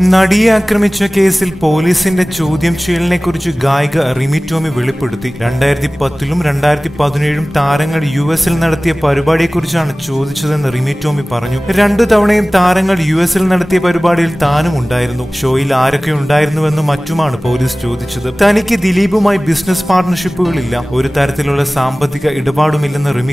നടിയെ ആക്രമിച്ച കേസിൽ പോലീസിന്റെ ചോദ്യം ചെയ്യലിനെ കുറിച്ച് ഗായിക റിമി ടോമി വെളിപ്പെടുത്തി. രണ്ടായിരത്തി പത്തിലും രണ്ടായിരത്തി പതിനേഴും താരങ്ങൾ യു എസിൽ നടത്തിയ പരിപാടിയെക്കുറിച്ചാണ് ചോദിച്ചതെന്ന് റിമി ടോമി പറഞ്ഞു. രണ്ടു തവണയും താരങ്ങൾ യു എസിൽ നടത്തിയ പരിപാടിയിൽ താനും ഉണ്ടായിരുന്നു. ഷോയിൽ ആരൊക്കെ ഉണ്ടായിരുന്നുവെന്നും മറ്റുമാണ് പോലീസ് ചോദിച്ചത്. തനിക്ക് ദിലീപുമായി ബിസിനസ് പാർട്ണർഷിപ്പുകളില്ല ഒരു തരത്തിലുള്ള സാമ്പത്തിക ഇടപാടുമില്ലെന്ന് റിമി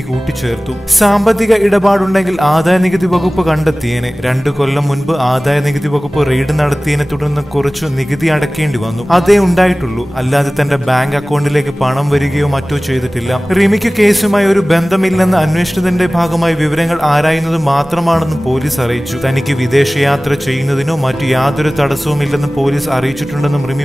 കൂട്ടിച്ചേർത്തു. സാമ്പത്തിക ഇടപാടുണ്ടെങ്കിൽ ആദായ നികുതി വകുപ്പ് കണ്ടെത്തിയേനെ. രണ്ടു കൊല്ലം മുൻപ് ആദായ നികുതി വകുപ്പ് റെയ്ഡ് നടത്തിയതിനെ തുടർന്ന് കുറച്ചു നികുതി അടക്കേണ്ടി വന്നു. അതേ ഉണ്ടായിട്ടുള്ളൂ. അല്ലാതെ തന്റെ ബാങ്ക് അക്കൗണ്ടിലേക്ക് പണം വരികയോ മറ്റോ ചെയ്തിട്ടില്ല. റിമിക്ക് കേസുമായി ഒരു ബന്ധമില്ലെന്ന് അന്വേഷണത്തിന്റെ ഭാഗമായി വിവരങ്ങൾ ആരായുന്നത് മാത്രമാണെന്ന് പോലീസ് അറിയിച്ചു. തനിക്ക് വിദേശയാത്ര ചെയ്യുന്നതിനോ മറ്റു യാതൊരു തടസ്സവുമില്ലെന്ന് പോലീസ് അറിയിച്ചിട്ടുണ്ടെന്നും റിമി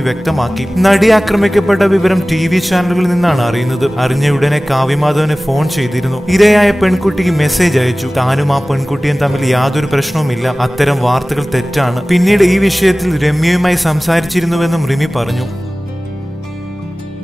വ്യക്തമാക്കി. നടി ആക്രമിക്കപ്പെട്ട വിവരം ടി വി ചാനലുകളിൽ നിന്നാണ് അറിയുന്നത്. അറിഞ്ഞ ഉടനെ കാവ്യമാധവനെ ഫോൺ ചെയ്തിരുന്നു. ഇരയായ പെൺകുട്ടിക്ക് മെസ്സേജ് അയച്ചു. താനും ആ പെൺകുട്ടിയും തമ്മിൽ യാതൊരു പ്രശ്നവുമില്ല. അത്തരം വാർത്തകൾ തെറ്റാണ്. പിന്നീട് ഈ വിഷയത്തിൽ രമ്യയുമായി സംസാരിച്ചിരുന്നുവെന്നും റിമി പറഞ്ഞു.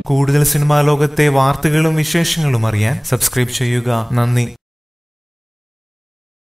കൂടുതൽ സിനിമാ ലോകത്തെ വാർത്തകളും വിശേഷങ്ങളും അറിയാൻ സബ്സ്ക്രൈബ് ചെയ്യുക. നന്ദി.